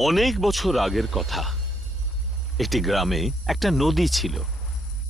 অনেক বছর আগের কথা। একটি গ্রামে একটা নদী ছিল।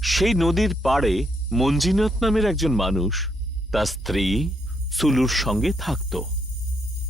সেই নদীর পাড়ে মঞ্জিনাথ নামের একজন মানুষ তার স্ত্রী সুলুর সঙ্গে থাকত।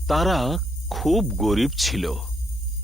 তারা খুব গরিব ছিল।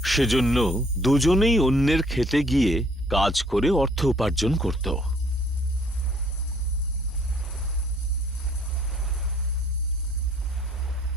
সেজন্য দুজনেই অন্যের খেতে গিয়ে কাজ করে অর্থ উপার্জন করত।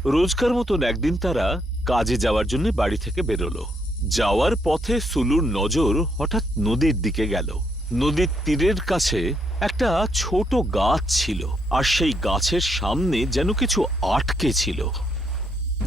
রোজকার মতন একদিন তারা কাজে যাওয়ার জন্য বাড়ি থেকে বেরোলো। যাওয়ার পথে সুলুর নজর হঠাৎ নদীর দিকে গেল। নদীর তীরের কাছে একটা ছোট গাছ ছিল আর সেই গাছের সামনে যেন কিছু আটকে ছিল।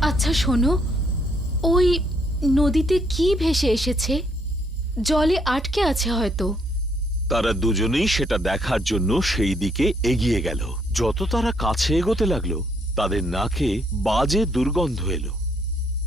আচ্ছা শোনো। ওই নদীতে কি ভেসে এসেছে? জলে আটকে আছে হয়তো। তারা দুজনেই সেটা দেখার জন্য সেই দিকে এগিয়ে গেল। যত তারা কাছে এগোতে লাগল তাদের নাকে বাজে দুর্গন্ধ এলো।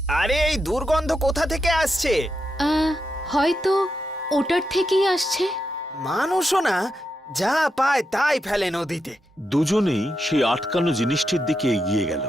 আরে এই দুর্গন্ধ কোথা থেকে আসছে? আহ, হয়তো ওটার থেকেই আসছে। মানুষও না যা পায় তাই ফেলে নদীতে। দুজনেই সেই আটকানো জিনিসটির দিকে এগিয়ে গেল।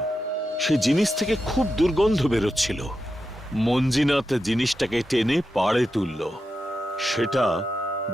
সে জিনিস থেকে খুব দুর্গন্ধ বেরোচ্ছিল। মঞ্জিনাথ জিনিসটাকে টেনে পাড়ে তুলল। সেটা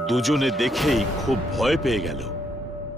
দুজনে দেখেই খুব ভয় পেয়ে গেল।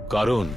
কারণ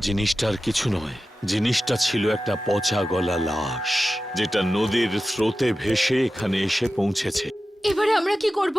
জিনিসটার কিছু নয়। জিনিসটা ছিল একটা পচা গলা লাশ যেটা নদীর স্রোতে ভেসে এখানে এসে পৌঁছেছে। এবারে আমরা কি করব?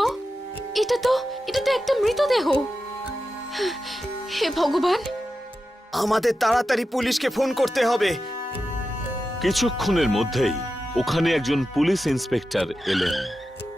এটা তো এটা তো একটা মৃতদেহ। হে ভগবান। আমাদের তাড়াতাড়ি পুলিশকে ফোন করতে হবে। কিছুক্ষণের মধ্যেই ওখানে একজন পুলিশ ইন্সপেক্টর এলেন।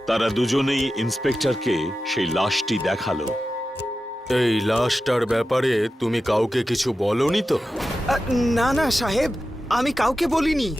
তারা দুজনেই ইন্সপেক্টরকে সেই লাশটি দেখাল। এই লাশটার ব্যাপারে তুমি কাউকে কিছু বলনি তো? না না সাহেব আমি কাউকে বলিনি।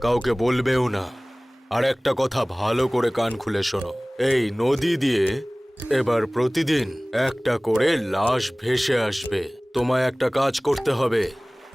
কাউকে বলবেও না। আর একটা কথা ভালো করে কান খুলে শোনো। এই নদী দিয়ে এবার প্রতিদিন একটা করে লাশ ভেসে আসবে। তোমায় একটা কাজ করতে হবে।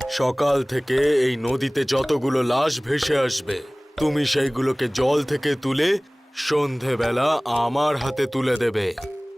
সকাল থেকে এই নদীতে যতগুলো লাশ ভেসে আসবে তুমি সেইগুলোকে জল থেকে তুলে সন্ধেবেলা আমার হাতে তুলে দেবে।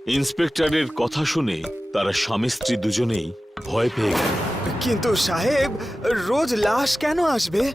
ইন্সপেক্টরের কথা শুনে তারা স্বামী স্ত্রী দুজনেই ভয় পেয়ে গেল। কিন্তু সাহেব রোজ লাশ কেন আসবে?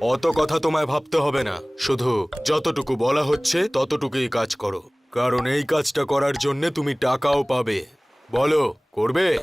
অত কথা তোমায় ভাবতে হবে না। শুধু যতটুকু বলা হচ্ছে ততটুকুই কাজ করো। কারণ এই কাজটা করার জন্য তুমি টাকাও পাবে। বলো করবে?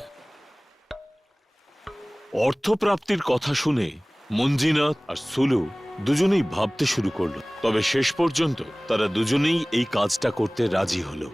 অর্থপ্রাপ্তির কথা শুনে মঞ্জিনাথ আর সুলু দুজনেই ভাবতে শুরু করল। তবে শেষ পর্যন্ত তারা দুজনেই এই কাজটা করতে রাজি হলো।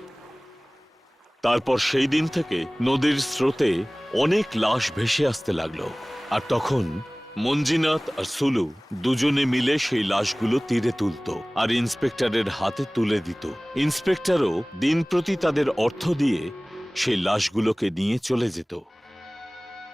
তারপর সেই দিন থেকে নদীর স্রোতে অনেক লাশ ভেসে আসতে লাগল। আর তখন মঞ্জিনাথ আর সুলু দুজনে মিলে সেই লাশগুলো তীরে তুলতো আর ইন্সপেক্টরের হাতে তুলে দিত। ইন্সপেক্টরও দিন প্রতি তাদের অর্থ দিয়ে সেই লাশগুলোকে নিয়ে চলে যেত।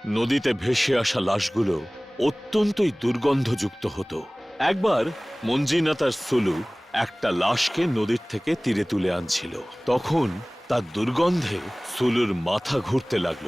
নদীতে ভেসে আসা লাশগুলো অত্যন্তই দুর্গন্ধযুক্ত হতো। একবার মঞ্জিনাথ আর সুলু একটা লাশকে নদীর থেকে তীরে তুলে আনছিল। তখন তার দুর্গন্ধে সুলুর মাথা ঘুরতে লাগল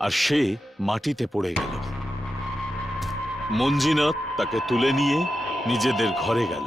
আর সে মাটিতে পড়ে গেল। মঞ্জিনাথ তাকে তুলে নিয়ে নিজেদের ঘরে গেল।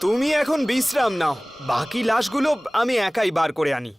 তুমি এখন বিশ্রাম নাও। বাকি লাশগুলো আমি একাই বার করে আনি।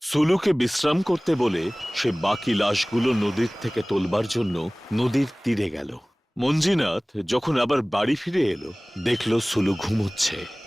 সুলুকে বিশ্রাম করতে বলে সে বাকি লাশগুলো নদীর থেকে তোলবার জন্য নদীর তীরে গেল। মঞ্জিনাথ যখন আবার বাড়ি ফিরে এলো দেখল সুলু ঘুমোচ্ছে।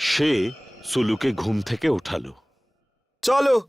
সে সুলুকে ঘুম থেকে ওঠালো। চলো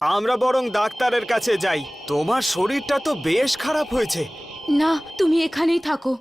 আমরা বরং ডাক্তারের কাছে যাই। তোমার শরীরটা তো বেশ খারাপ হয়েছে। না তুমি এখানেই থাকো।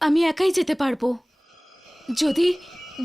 আমি একাই যেতে পারব। যদি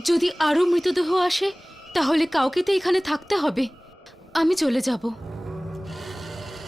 যদি আরও মৃতদেহ আসে তাহলে কাউকে তো এখানে থাকতে হবে। আমি চলে যাব।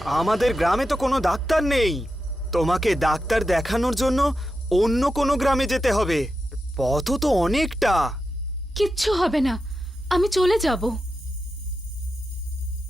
আমাদের গ্রামে তো কোনো ডাক্তার নেই। তোমাকে ডাক্তার দেখানোর জন্য অন্য কোনো গ্রামে যেতে হবে। পথ তো অনেকটা। কিচ্ছু হবে না। আমি চলে যাব।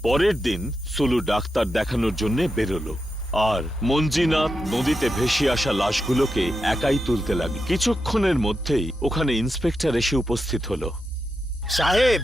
পরের দিন সুলু ডাক্তার দেখানোর জন্য বেরোলো। আর মঞ্জিনাথ নদীতে ভেসে আসা লাশগুলোকে একাই তুলতে লাগল। কিছুক্ষণের মধ্যেই ওখানে ইন্সপেক্টর এসে উপস্থিত হলো। সাহেব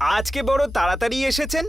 আজকে বড় তাড়াতাড়ি এসেছেন?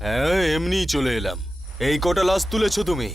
হ্যাঁ এমনি চলে এলাম। এই কটা লাশ তুলেছো তুমি?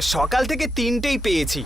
সকাল থেকে তিনটেই পেয়েছি।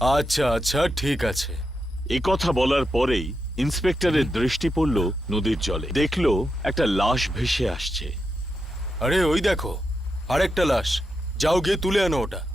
আচ্ছা আচ্ছা ঠিক আছে। এ কথা বলার পরেই ইন্সপেক্টরের দৃষ্টি পড়ল নদীর জলে। দেখল একটা লাশ ভেসে আসছে। আরে ওই দেখো আরেকটা লাশ। যাও গিয়ে তুলে আনো ওটা।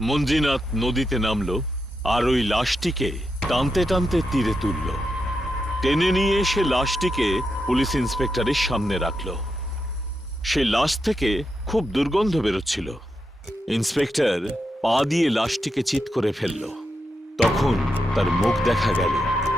মঞ্জিনাথ নদীতে নামলো আর ওই লাশটিকে টানতে টানতে তীরে তুলল। টেনে নিয়ে সে লাশটিকে পুলিশ ইন্সপেক্টরের সামনে রাখল। সে লাশ থেকে খুব দুর্গন্ধ বেরোচ্ছিল। ইন্সপেক্টর পা দিয়ে লাশটিকে চিৎ করে ফেলল। তখন তার মুখ দেখা গেল।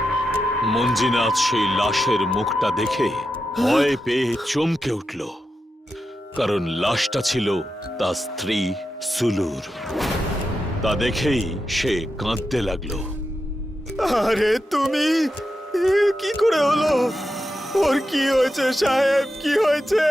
মঞ্জিনাথ সেই লাশের মুখটা দেখে ভয় পেয়ে চমকে উঠল। কারণ লাশটা ছিল তার স্ত্রী সুলুর। তা দেখেই সে কাঁদতে লাগল। আরে তুমি এ কি করে হলো? ওর কি হয়েছে সাহেব? কি হয়েছে?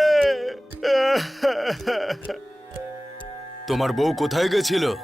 তোমার বউ কোথায় গেছিল?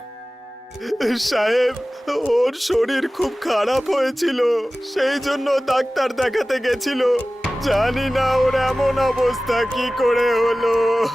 সাহেব ওর শরীর খুব খারাপ হয়েছিল সেই জন্য ডাক্তার দেখাতে গেছিল। জানি না ওর এমন অবস্থা কি করে হলো।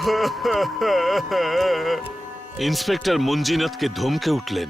ইন্সপেক্টর মঞ্জিনাথকে ধমকে উঠলেন।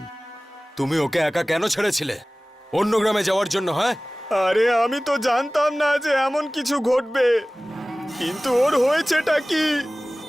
তুমি ওকে একা কেন ছেড়েছিলে? অন্য গ্রামে যাওয়ার জন্য হ্যাঁ? আরে আমি তো জানতাম না যে এমন কিছু ঘটবে। কিন্তু ওর হয়েছেটা কি?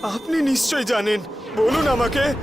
আপনি নিশ্চয় জানেন। বলুন আমাকে।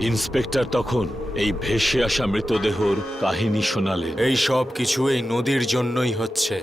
ইন্সপেক্টর তখন এই ভেসে আসা মৃতদেহর কাহিনী শোনালেন এই সব কিছু এই নদীর জন্যই হচ্ছে।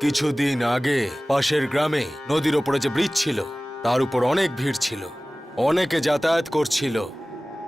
কিছুদিন আগে পাশের গ্রামে নদীর ওপরে যে ব্রিজ ছিল, তার উপর অনেক ভিড় ছিল। অনেকে যাতায়াত করছিল।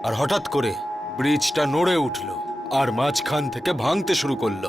আর হঠাৎ করে ব্রিজটা নড়ে উঠল আর মাঝখান থেকে ভাঙতে শুরু করল।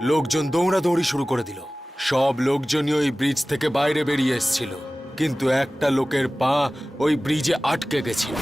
লোকজন দৌড়াদৌড়ি শুরু করে দিল। সব লোকজনই ওই ব্রিজ থেকে বাইরে বেরিয়ে এসেছিল। কিন্তু একটা লোকের পা ওই ব্রিজে আটকে গেছিল।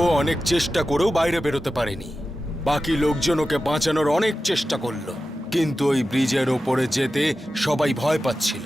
ও অনেক চেষ্টা করেও বাইরে বেরোতে পারেনি। বাকি লোকজন ওকে বাঁচানোর অনেক চেষ্টা করল। কিন্তু ওই ব্রিজের ওপরে যেতে সবাই ভয় পাচ্ছিল।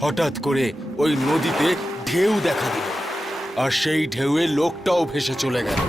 হঠাৎ করে ওই নদীতে ঢেউ দেখা দিল। আর সেই ঢেউয়ে লোকটাও ভেসে চলে গেল।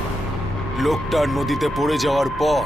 লোকটার নদীতে পড়ে যাওয়ার পর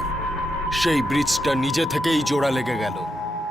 সেই ব্রিজটা নিজে থেকেই জোড়া লেগে গেল।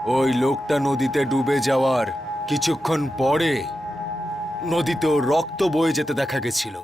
ওই লোকটা নদীতে ডুবে যাওয়ার কিছুক্ষণ পরে নদীতেও রক্ত বয়ে যেতে দেখা গেছিল।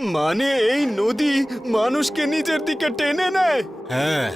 মানে এই নদী মানুষকে নিজের দিকে টেনে নেয়? হ্যাঁ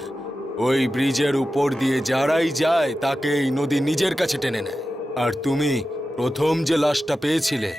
ওই ব্রিজের উপর দিয়ে যারাই যায় তাকে এই নদী নিজের কাছে টেনে নেয়। আর তুমি প্রথম যে লাশটা পেয়েছিলে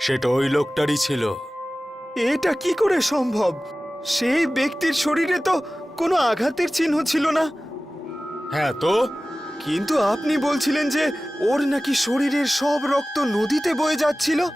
সেটা ওই লোকটারই ছিল। এটা কি করে সম্ভব? সেই ব্যক্তির শরীরে তো কোনো আঘাতের চিহ্ন ছিল না। হ্যাঁ তো? কিন্তু আপনি বলছিলেন যে ওর নাকি শরীরের সব রক্ত নদীতে বয়ে যাচ্ছিল।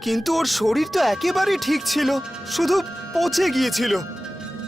কিন্তু ওর শরীর তো একেবারেই ঠিক ছিল শুধু পচে গিয়েছিল।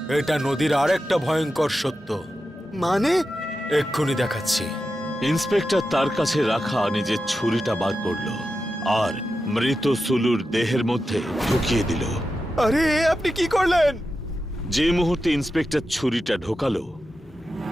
এটা নদীর আরেকটা ভয়ঙ্কর সত্য। মানে? এক্ষুনি দেখাচ্ছি। ইন্সপেক্টর তার কাছে রাখা নিজের ছুরিটা বার করল আর মৃত সুলুর দেহের মধ্যে ঢুকিয়ে দিল। আরে আপনি কি করলেন? যে মুহূর্তে ইন্সপেক্টর ছুরিটা ঢোকালো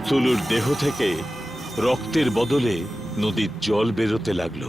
সুলুর দেহ থেকে রক্তের বদলে নদীর জল বেরোতে লাগল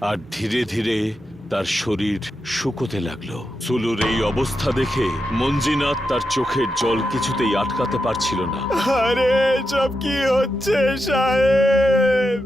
আর ধীরে ধীরে তার শরীর শুকোতে লাগল। সুলুর এই অবস্থা দেখে মঞ্জিনাথ তার চোখের জল কিছুতেই আটকাতে পারছিল না। আরে সব কি হচ্ছে সাহেব?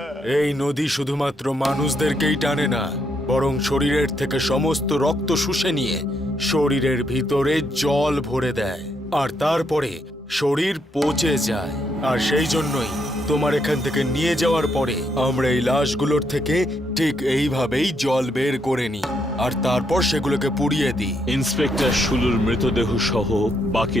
এই নদী শুধুমাত্র মানুষদেরকেই টানে না বরং শরীরের থেকে সমস্ত রক্ত শুষে নিয়ে শরীরের ভিতরে জল ভরে দেয়। আর তারপরে শরীর পচে যায়। আর সেই জন্যই তোমার এখান থেকে নিয়ে যাওয়ার পরে আমরা এই লাশগুলোর থেকে ঠিক এইভাবেই জল বের করে নিই। আর তারপর সেগুলোকে পুড়িয়ে দিই। ইন্সপেক্টর সুলুর মৃতদেহ সহ বাকি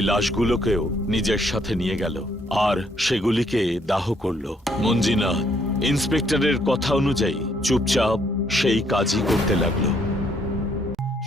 লাশগুলোকেও নিজের সাথে নিয়ে গেল আর সেগুলিকে দাহ করল। মঞ্জিনাথ ইন্সপেক্টরের কথা অনুযায়ী চুপচাপ সেই কাজই করতে লাগল।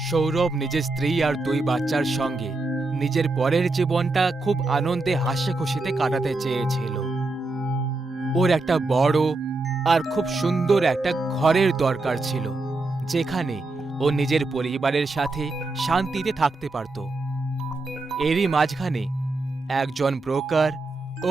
সৌরভ নিজের স্ত্রী আর দুই বাচ্চার সঙ্গে নিজের পরের জীবনটা খুব আনন্দে হাসি খুশিতে কাটাতে চেয়েছিল। ওর একটা বড় আর খুব সুন্দর একটা ঘরের দরকার ছিল, যেখানে ও নিজের পরিবারের সাথে শান্তিতে থাকতে পারত। এরই মাঝখানে একজন ব্রোকার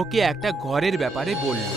ওকে একটা ঘরের ব্যাপারে বলল,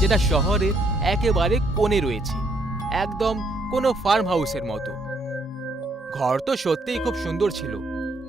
যেটা শহরের একেবারে কোণে রয়েছে, একদম কোনো ফার্ম হাউসের মতো। ঘর তো সত্যিই খুব সুন্দর ছিল,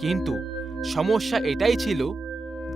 কিন্তু সমস্যা এটাই ছিল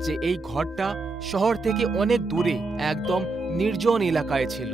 যে এই ঘরটা শহর থেকে অনেক দূরে, একদম নির্জন এলাকায় ছিল।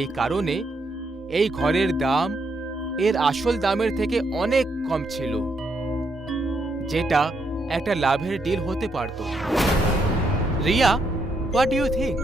এই কারণে এই ঘরের দাম এর আসল দামের থেকে অনেক কম ছিল, যেটা একটা লাভের ডিল হতে পারত। রিয়া হোয়াট ইউ থিঙ্ক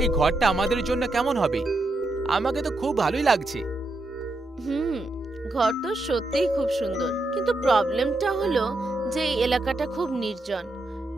এই ঘরটা আমাদের জন্য কেমন হবে? আমাকে তো খুব ভালোই লাগছে। হুম, ঘর তো সত্যিই খুব সুন্দর, কিন্তু প্রবলেমটা হলো যে এই এলাকাটা খুব নির্জন।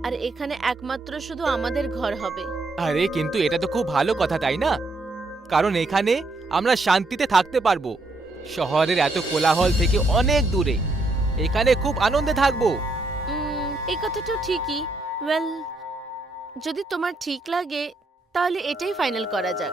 আর এখানে একমাত্র শুধু আমাদের ঘর হবে। আরে কিন্তু এটা তো খুব ভালো কথা তাই না? কারণ এখানে আমরা শান্তিতে থাকতে পারব। শহরের এত কোলাহল থেকে অনেক দূরে। এখানে খুব আনন্দে থাকব। উম, এই কথাটা ঠিকই। ওয়েল যদি তোমার ঠিক লাগে তাহলে এটাই ফাইনাল করা যাক।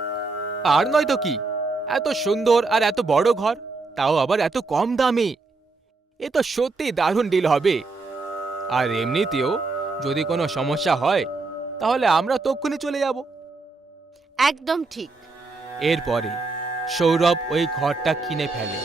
আর নয় তো কি? এত সুন্দর আর এত বড় ঘর তাও আবার এত কম দামে। এ তো সত্যি দারুণ ডিল হবে। আর এমনিতেও যদি কোনো সমস্যা হয় তাহলে আমরা তক্ষুনি চলে যাব। একদম ঠিক। এরপরে সৌরভ ওই ঘরটা কিনে ফেলে।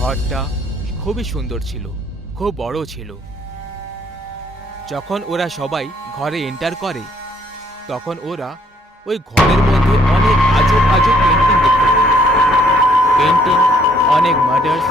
ঘরটা খুবই সুন্দর ছিল খুব বড় ছিল। যখন ওরা সবাই ঘরে এন্টার করে তখন ওরা ওই ঘরের মধ্যে অনেক আজব আজব পেন্টিং দেখতে পেল। পেন্টিং অনেক মার্ডার্স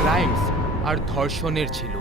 ক্রাইমস আর ধর্ষণের ছিল।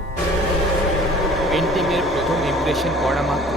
পেন্টিংয়ের প্রথম ইমপ্রেশন পড়া মাত্র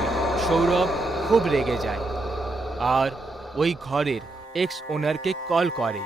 সৌরভ খুব রেগে যায় আর ওই ঘরের এক্স ওনারকে কল করে।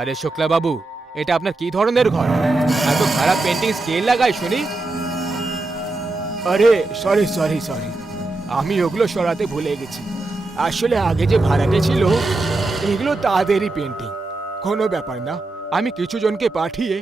আরে শুক্লা বাবু এটা আপনার কি ধরনের ঘর? এত খারাপ পেন্টিং স্কেল লাগায় শুনি। আরে সরি সরি সরি আমি ওগুলো সরাতে ভুলে গেছি। আসলে আগে যে ভাড়াটে ছিল, এগুলো তাদেরই পেন্টিং কোনো ব্যাপার না, আমি কিছু জনকে পাঠিয়ে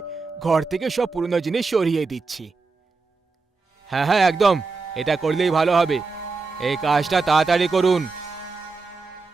ঘর থেকে সব পুরনো জিনিস সরিয়ে দিচ্ছি। হ্যাঁ হ্যাঁ একদম। এটা করলেই ভালো হবে। এই কাজটা তাড়াতাড়ি করুন।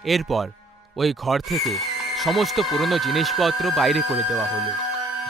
এরপর ওই ঘর থেকে সমস্ত পুরনো জিনিসপত্র বাইরে করে দেওয়া হলো।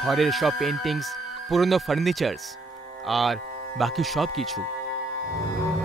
ঘরের সব পেন্টিংস পুরনো ফার্নিচার্স আর বাকি সব কিছু।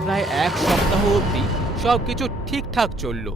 প্রায় এক সপ্তাহ অবধি সব কিছু ঠিকঠাক চলল।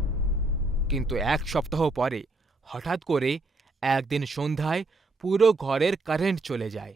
কিন্তু এক সপ্তাহ পরে হঠাৎ করে একদিন সন্ধ্যায় পুরো ঘরের কারেন্ট চলে যায়।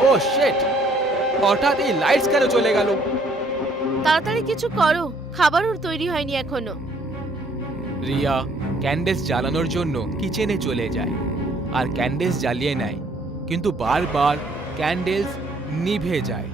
ও শেট হঠাৎ এই লাইটস কেন চলে গেল? তাড়াতাড়ি কিছু করো খাবারও তৈরি হয়নি এখনও। রিয়া ক্যান্ডেস জ্বালানোর জন্য কিচেনে চলে যায়। আর ক্যান্ডেস জ্বালিয়ে নেয় কিন্তু বারবার ক্যান্ডেলস নিভে যায়।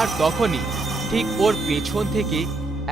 আর তখনই ঠিক ওর পেছন থেকে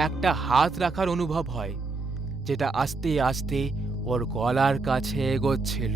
একটা হাত রাখার অনুভব হয় যেটা আস্তে আস্তে ওর গলার কাছে এগোচ্ছিল।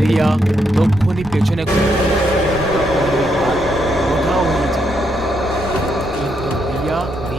রিয়া তক্ষুনি পেছনে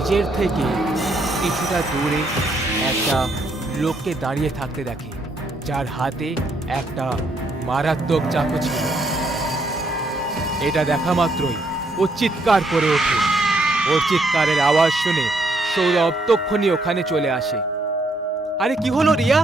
নিজের থেকে কিছুটা দূরে একটা লোককে দাঁড়িয়ে থাকতে দেখে, যার হাতে একটা মারাত্মক চাকু ছিল। এটা দেখা মাত্রই ও চিৎকার করে ওঠে। ওর চিৎকারের আওয়াজ শুনে সৌরভ তক্ষুনি ওখানে চলে আসে। আরে, কি হলো রিয়া?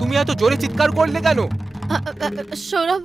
তুমি এত জোরে চিৎকার করলে কেন? সৌরভ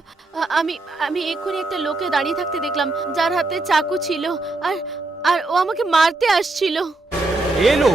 আমি আমি এক্ষুনি একটা লোকে দাঁড়িয়ে থাকতে দেখলাম, যার হাতে চাকু ছিল। আর আর ও আমাকে মারতে আসছিল। এলো।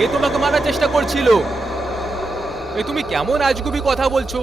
এ তোমাকে মারার চেষ্টা করছিল। এ তুমি কেমন আজগুবি কথা বলছো?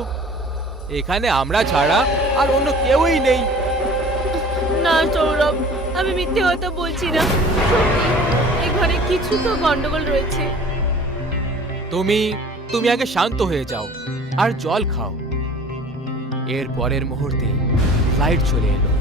এখানে আমরা ছাড়া আর অন্য কেউই নেই। না সৌরভ আমি মিথ্যে কথা বলছি না। সত্যি এই ঘরে কিছু তো গন্ডগোল রয়েছে। তুমি তুমি আগে শান্ত হয়ে যাও আর জল খাও। এর পরের মুহূর্তে লাইট চলে এলো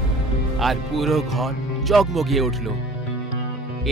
আর পুরো ঘর জগমগিয়ে উঠল।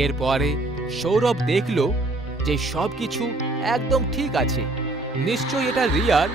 এরপরে সৌরভ দেখল যে সব কিছু একদম ঠিক আছে। নিশ্চয়ই এটা রিয়ার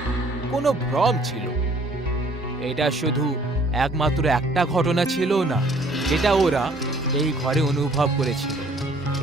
কোনো ভ্রম ছিল। এটা শুধু একমাত্র একটা ঘটনা ছিল না, যেটা ওরা এই ঘরে অনুভব করেছিল।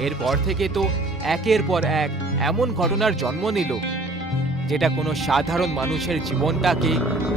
এরপর থেকে তো একের পর এক এমন ঘটনার জন্ম নিল, যেটা কোনো সাধারণ মানুষের জীবনটাকে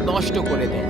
নষ্ট করে দেয়।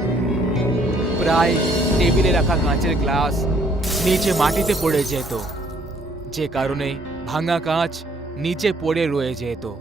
প্রায় টেবিলে রাখা কাঁচের গ্লাস নিচে মাটিতে পড়ে যেত। যে কারণে ভাঙা কাঁচ নিচে পড়ে রয়ে যেত।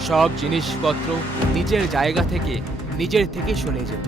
সব জিনিসপত্র নিজের জায়গা থেকে, নিজের থেকে সরে যেত।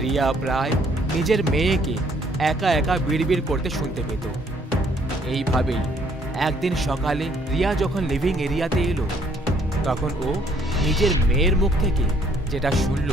রিয়া প্রায় নিজের মেয়েকে একা একা বিড়বিড় করতে শুনতে পেত। এইভাবেই একদিন সকালে রিয়া যখন লিভিং এরিয়াতে এলো, তখন ও নিজের মেয়ের মুখ থেকে যেটা শুনল,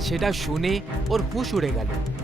সেটা শুনে ওর হুঁশ উড়ে গেল।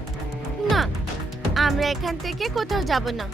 আমরা এখান থেকে কোথাও যাব না।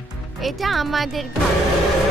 এটা আমাদের ঘর।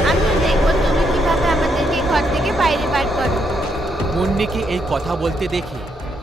আমিও দেখব তুমি কীভাবে আমাদেরকে ঘর থেকে বাইরে বার করো। মুন্নিকে এই কথা বলতে দেখে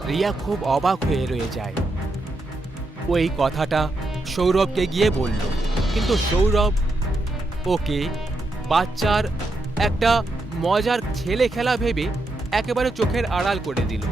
রিয়া খুব অবাক হয়ে রয়ে যায়। ওই কথাটা সৌরভকে গিয়ে বলল। কিন্তু সৌরভ ওকে বাচ্চার একটা মজার ছেলে খেলা ভেবে একেবারে চোখের আড়াল করে দিল।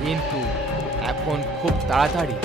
কিন্তু এখন খুব তাড়াতাড়ি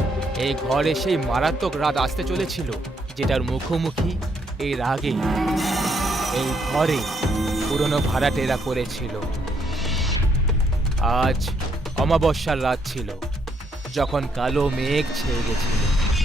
এই ঘরে সেই মারাত্মক রাত আসতে চলেছিল, যেটার মুখোমুখি এর আগে এই ঘরে পুরনো ভাড়াটেরা করেছিল আজ অমাবস্যার রাত ছিল, যখন কালো মেঘ ছেয়ে গেছিল,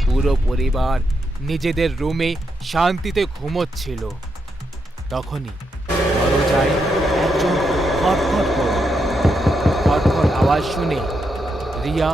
পুরো পরিবার নিজেদের রুমে শান্তিতে ঘুমোচ্ছিল। তখনই একজন করল। আওয়াজ শুনে রিয়া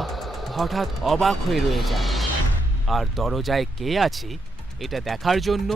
হঠাৎ অবাক হয়ে রয়ে যায়। আর দরজায় কে আছে, এটা দেখার জন্য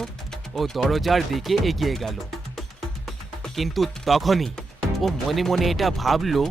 ও দরজার দিকে এগিয়ে গেল। কিন্তু তখনই ও মনে মনে এটা ভাবলো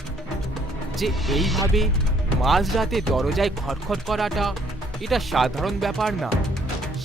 যে এইভাবে মাঝরাতে দরজায় খটখট করাটা এটা সাধারণ ব্যাপার না।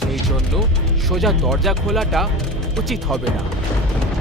সেই জন্য সোজা দরজা খোলাটা উচিত হবে না।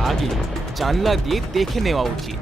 আগে জানলা দিয়ে দেখে নেওয়া উচিত।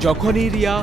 যখনই রিয়া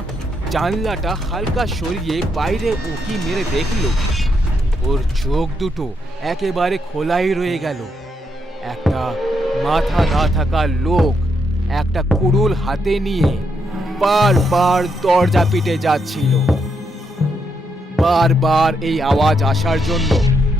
জানলাটা হালকা সরিয়ে বাইরে উঁকি মেরে দেখল। ওর চোখ দুটো একেবারে খোলাই রয়ে গেল। একটা মাথা না থাকা লোক, একটা কুড়ুল হাতে নিয়ে বারবার দরজা পিটে যাচ্ছিল। বারবার এই আওয়াজ আসার জন্য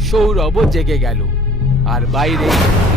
সৌরভও জেগে গেল আর বাইরে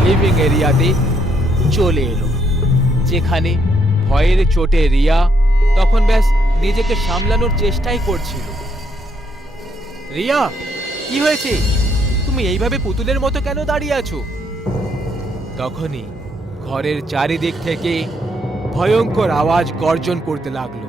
লিভিং এরিয়াতে চলে এলো। যেখানে ভয়ের চোটে রিয়া, তখন ব্যাস নিজেকে সামলানোর চেষ্টাই করছিল। রিয়া, কি হয়েছে? তুমি এইভাবে পুতুলের মতো কেন দাঁড়িয়ে আছো? তখনই ঘরের চারিদিক থেকে ভয়ঙ্কর আওয়াজ গর্জন করতে লাগল।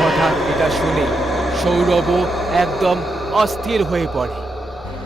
হঠাৎ এটা শুনে সৌরভও একদম অস্থির হয়ে পড়ে।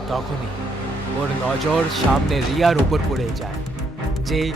তখনই ওর নজর সামনে রিয়ার উপর পড়ে যায়, যে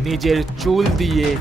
নিজের চুল দিয়ে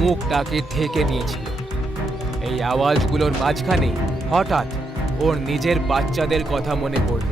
মুখটাকে ঢেকে নিয়েছিল। এই আওয়াজগুলোর মাঝখানে হঠাৎ ওর নিজের বাচ্চাদের কথা মনে পড়ল।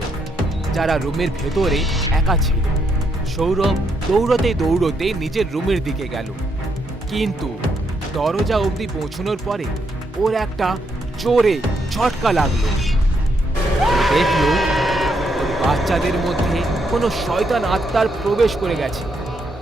যারা রুমের ভেতরে একা ছিল। সৌরভ দৌড়তে দৌড়তে নিজের রুমের দিকে গেল। কিন্তু দরজা অবধি পৌঁছানোর পরে ওর একটা জোরে ঝটকা লাগল। দেখল ওর বাচ্চাদের মধ্যে কোনো শয়তান আত্মার প্রবেশ করে গেছে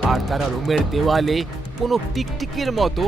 আর তারা রুমের দেওয়ালে কোনো টিকটিকির মতো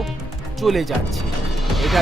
চলে যাচ্ছে। এটা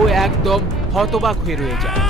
ও একদম হতবাক হয়ে রয়ে যায়।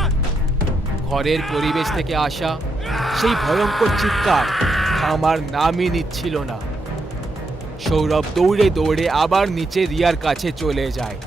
ঘরের পরিবেশ থেকে আসা সেই ভয়ঙ্কর চিৎকার থামার নামই নিচ্ছিল না। সৌরভ দৌড়ে দৌড়ে আবার নিচে রিয়ার কাছে চলে যায়।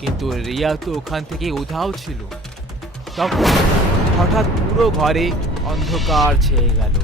কিন্তু রিয়া তো ওখান থেকে উধাও ছিল। তখন হঠাৎ পুরো ঘরে অন্ধকার ছেয়ে গেল।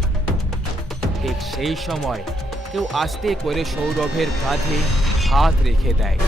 ঠিক সেই সময় কেউ আস্তে করে সৌরভের কাঁধে হাত রেখে দেয়।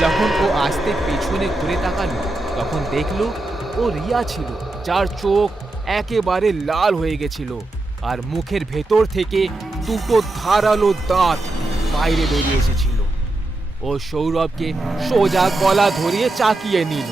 যখন ও আস্তে পেছনে ঘুরে তাকালো তখন দেখল ও রিয়া ছিল যার চোখ একেবারে লাল হয়ে গেছিল আর মুখের ভেতর থেকে দুটো ধারালো দাঁত বাইরে বেরিয়ে এসেছিল। ও সৌরভকে সোজা গলা ধরিয়ে চাকিয়ে নিল।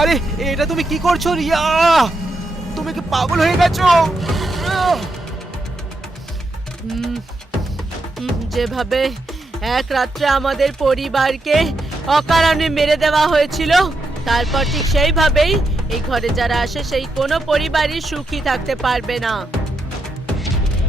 আরে এটা তুমি কি করছ রিয়া? তুমি কি পাগল হয়ে গেছো? যেভাবে এক রাত্রে আমাদের পরিবারকে অকারণে মেরে দেওয়া হয়েছিল। তারপর ঠিক সেইভাবেই এই ঘরে যারা আসে, সেই কোনো পরিবারই সুখী থাকতে পারবে না।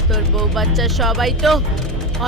তোর বউ বাচ্চা সবাই তো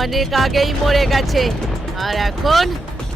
অনেক আগেই মরে গেছে। আর এখন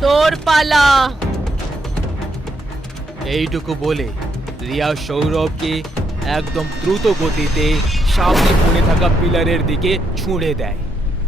তোর পালা। এইটুকু বলে রিয়া সৌরভকে একদম দ্রুত গতিতে সামনে পড়ে থাকা পিলারের দিকে ছুঁড়ে দেয়।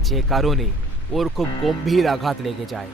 যে কারণে ওর খুব গম্ভীর আঘাত লেগে যায়।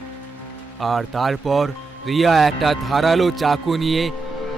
আর তারপর রিয়া একটা ধারালো চাকু নিয়ে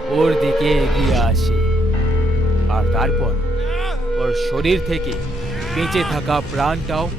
ওর দিকে এগিয়ে আসে। আর তারপর ওর শরীর থেকে বেঁচে থাকা প্রাণটাও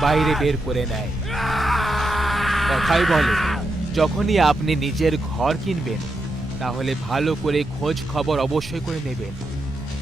বাইরে বের করে নেয়। কথাই বলে, যখনই আপনি নিজের ঘর কিনবেন, তাহলে ভালো করে খোঁজ খবর অবশ্যই করে নেবেন।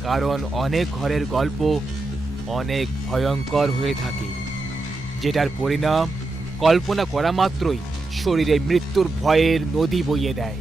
কারণ অনেক ঘরের গল্প অনেক ভয়ঙ্কর হয়ে থাকে। যেটার পরিণাম কল্পনা করা মাত্রই শরীরে মৃত্যুর ভয়ের নদী বইয়ে দেয়।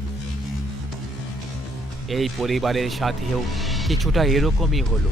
এই পরিবারের সাথেও কিছুটা এরকমই হলো।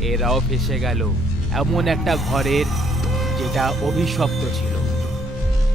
এরাও ফেসে গেল এমন একটা ঘরের যেটা অভিশপ্ত ছিল।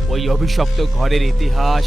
ওই অভিশপ্ত ঘরের ইতিহাস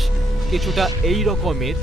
কিছুটা এই রকমের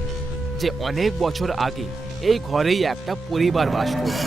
যে অনেক বছর আগে এই ঘরেই একটা পরিবার বাস করত।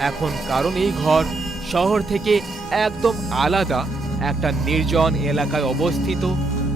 এখন কারণ এই ঘর শহর থেকে একদম আলাদা একটা নির্জন এলাকায় অবস্থিত।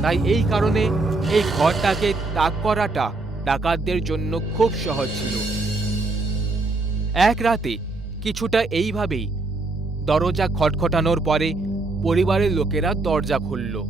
তাই এই কারণে এই ঘরটাকে তাক করাটা ডাকাতদের জন্য খুব সহজ ছিল। এক রাতে কিছুটা এইভাবেই দরজা খটখটানোর পরে পরিবারের লোকেরা দরজা খুলল।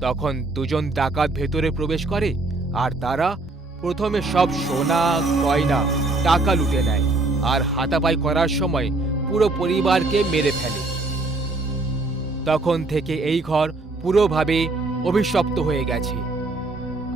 তখন দুজন ডাকাত ভেতরে প্রবেশ করে আর তারা প্রথমে সব সোনা, গয়না, টাকা লুটে নেয় আর হাতাপাই করার সময় পুরো পরিবারকে মেরে ফেলে। তখন থেকে এই ঘর পুরোভাবে অভিশপ্ত হয়ে গেছে।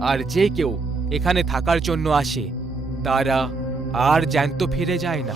আর যে কেউ এখানে থাকার জন্য আসে, তারা আর জ্যান্ত ফিরে যায় না।